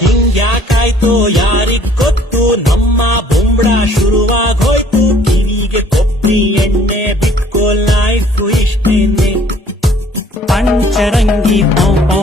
ಹಿಂಗ್ಯಾಕಾಯ್ತು ಯಾರಿಗ್ ಗೊತ್ತು? ನಮ್ಮ ಬೊಂಬಡ ಶುರುವಾಗೋಯ್ತು ಕಿವಿಗೆ ಕೊಬ್ಬರಿ ಎಣ್ಣೆ ಬಿಟ್ಕೋ ಲೈಫ್ ಇಷ್ಟೇನೆ. ಪಂಚರಂಗಿ ಪೌ ಪೌ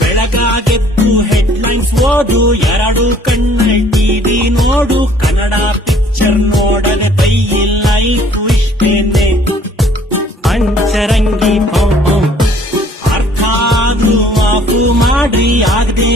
ಬೆಳಗಾಗೆದ್ದು ಹೆಡ್ಲೈನ್ಸ್ ಓದು. ಎರಡು ಕಣ್ಣಲ್ ಟಿವಿ ನೋಡು. ಕನ್ನಡ ಪಿಕ್ಚರ್ ನೋಡದೆ ಬೈ ಲೈಫ್ ಇಷ್ಟೇನೆ. ಪಂಚರಂಗಿ ಪೌ ಪೌ ಅರ್ಥ ಆದ್ರೂ ಆಫು ಮಾಡಿ ಆಗದೆ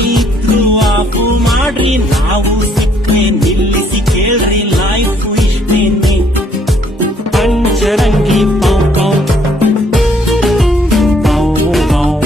ಸಾವು ಸಿಕ್ಕರೆ ನಿಲ್ಲಿಸಿ ಕೇಳ್ರಿ ಲೈಫ್ ಇಷ್ಟೇನೆ. ಪಂಚರಂಗಿ ಪಾವ್ ಪಾವ್. ಪಾವ್ ಪಾವ್.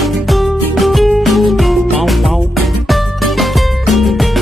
ಪಾವ್ ಪಾವ್.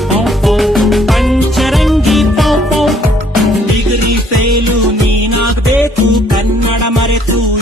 ಪಾವ್ ಪಾವ್. ಪಂಚರಂಗಿ ಪಾವ್ ಪಾವ್. ಡಿಗ್ರಿ ಫೇಲು ನೀನಾಗಬೇಕು, ಕನ್ನಡ ಮರೆತು.